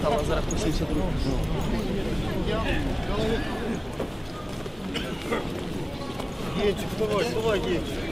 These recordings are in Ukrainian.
Стало зараз по 72. Генчик, вставай, вставай, Генчик.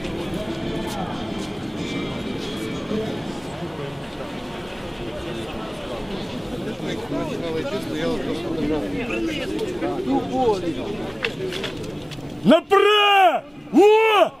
Напра! О!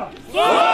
Sora! Sora!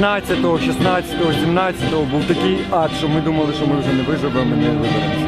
15-го, 16-го, 17-го був такий ад, що ми думали, що ми вже не виживемо, не виберемося.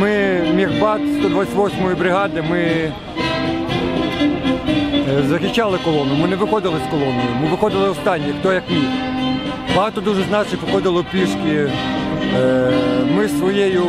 Ми мігбат 128-ї бригади, ми е, захищали колону, ми не виходили з колоною, ми виходили останні, хто як міг. Багато дуже з наших виходило пішки. Е, ми своєю,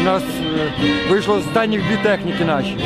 у нас е, вийшло останні дві техніки наші.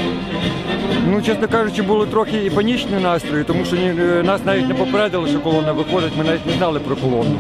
Ну, чесно кажучи, були трохи і панічні настрої, тому що е, нас навіть не попередили, що колона виходить, ми навіть не знали про колону.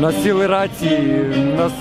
Нас сіли рації, у нас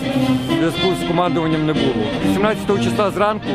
зв'язку з командуванням не було. 17 числа зранку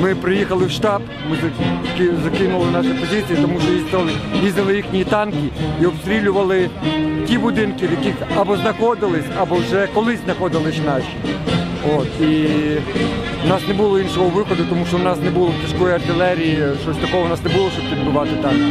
ми приїхали в штаб, ми закинули наші позиції, тому що їздили, їздили їхні танки і обстрілювали ті будинки, в яких або знаходились, або вже колись знаходились наші. От, і у нас не було іншого виходу, тому що в нас не було тяжкої артилерії, щось такого у нас не було, щоб підбивати танки.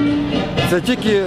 Це тільки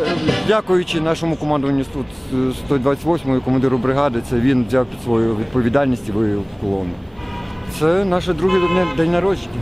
дякуючи нашому командуванню тут 128-ї командиру бригади, це він взяв під свою відповідальність і вивів колону. Це наше друге день народження.